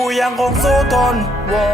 กูยังคงสู้ทนวอ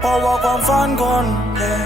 เพราะว่าความฝันคน yeah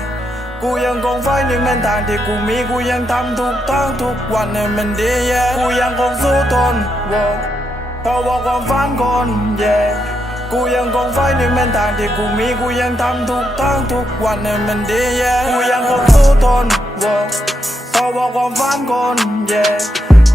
กูยังคงไฟในแม่นทางที่กูมีกูยังทำทุกทางทุกวันให้มันดี yeah กูยังคงสู้ทนวอเพราะว่าความฝันคน yeah กูยังคงไฟในแม่นทางที่กูมีกูยังทำทุกทางทุกวันให้มันดี yeah กูยังคงสู้ทนวอเพราะว่าความฝันคน yeah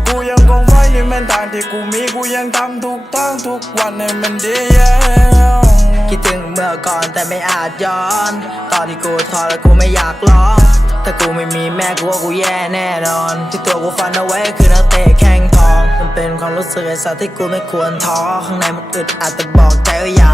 กูยังคง ที่แม่นทางที่กูมีกูยังทำทุกทางทุกวันให้มันดี yeah คิดถึงเมื่อก่อนแต่ไม่อาจย้อน ตอนที่กูทอแล้วกูไม่อยากร้อง ถ้ากูไม่มีแม่กูว่ากูแย่แน่นอน ที่ตัวกูฟันเอาไว้คือนักเตะแข้งทอง มันเป็นความรู้สึกไอ้สัตว์ที่กูไม่ควรท้อข้างในมันอึดอัดแต่บอกใจว่าอย่า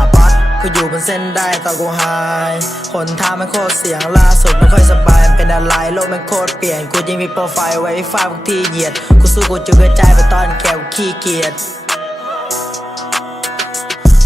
บนเส้นได้ตอนกูหายหนทางมันโคตรเสียงล่าสุดไม่ค่อยสบายมันเป็นอะไรโลกมันโคตรเปลี่ยน กูยังมีโปรไฟล์ไว้ฟาดพวกที่เหยียด กูสู้กูจุกกระจายไปตอนแก่กูขี้เกียจ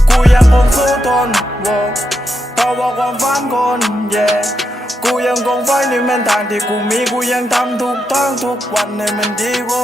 กูยังคงสู้ทนวอเพราะว่าความฝันคน yeah กูยังคงไฟในแม่นทางที่กูมีกูยังทำทุกทางทุกวันให้มันดีวอ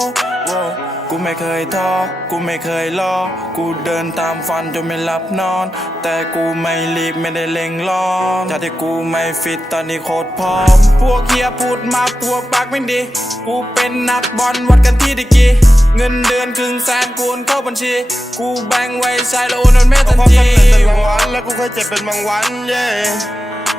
ว กูไม่เคยท้อ กูไม่เคยรอ กูเดินตามฝันจนไม่หลับนอน แต่กูไม่รีบไม่ได้เร่งร้อนจากที่กูไม่ฟิตตอนนี้โคตรพร้อม พวกเฮียพูดมาพวกปากไม่ดี กูเป็นนักบอลวัดกันที่ดิกีเงินเดือนครึ่งแสนกูโอนเข้าบัญชี กูแบ่งไว้ใช้แล้วโอนเงินแม่ทันทีเป็นบางวันแล้วกูเคยเจ็บเป็นบางวันเย่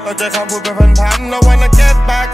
เราเจอคำพูดเป็นพันๆแล้ววันนั้นเก็ตแบกแล้วตอนนี้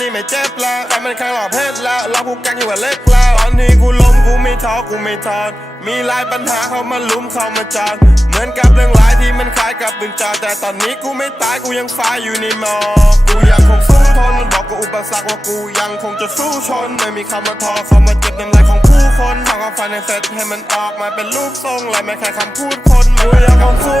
ไม่เจ็บแล้วแต่มันข้างหลอกเพศแล้วเราผูกกันอยู่กับเล็กแล้วตอนนี้กูล้มกูไม่ท้อกูไม่ทอดมีหลายปัญหาเขามาลุมเข้ามาจอดเหมือนกับเรื่องร้ายที่มันคล้ายกับปืนจอแต่ตอนนี้กูไม่ตายกูยังฟ้าอยู่ในหมอกกูยังคงสู้ทนมันบอกกับอุปสรรคว่ากูยังคงจะสู้ชนไม่มีคำว่าท้อเขามาเจ็บน้ำลายของผู้คนทำความฝันให้เสร็จให้มันออกมาเป็นรูปทรงและไม่แค่คำพูดคนมันกูยังคงสู้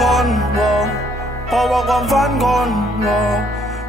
ทนวอเพราะว่าความฝันคนวอ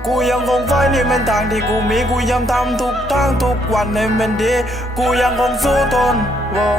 กูยังคงไฟในแม่นทางที่กูมีกูยังทำทุกทางทุกวันให้มันดี กูยังคงสู้ทนวอ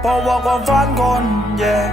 เพราะว่าความฝันคน yeah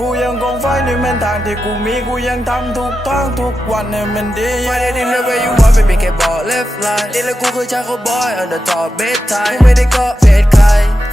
กูยังคงไฟในแม่นทางที่กูมีกูยังทำทุกทางทุกวันให้มันดี Fight it in the way you want ไม่มีแค่บอก left line นี่แหละกูคือชาโคบอย on the top bed time กูไม่ได้เกาะเพจใคร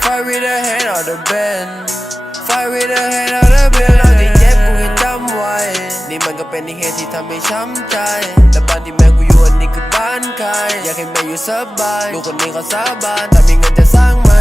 Fight with the hand on the bend Fight with the hand นี่มันก็เป็นอีกเหตุที่ทำให้ช้ำใจ และบ้านที่แม่กูอยู่อันนี้คือบ้านใคร อยากให้แม่อยู่สบายลูกคนนี้เขาสาบานแต่มีเงินจะสร้างไหม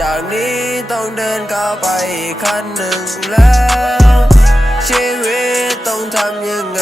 จากนี้ต้องเดินก้าวไปอีกขั้นหนึ่งแล้ว ชีวิตต้องทำยังไง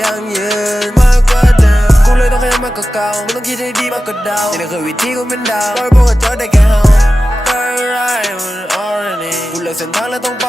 ยั่งยืนมากกว่าเดิมกูเลยต้องขยันมากกว่าเก่ามึงต้องคิดให้ดีมากกว่าดาวนี่แหละคือวิธีกูเป็นดาวบอยบอกว่าจอดได้แค่เฮาแต่ไรมันออร์นี่กูเลือกเส้นทางแล้วต้องไป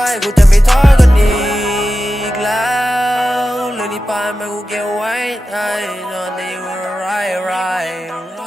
pa' me busqué white, ay, donde iba right, right.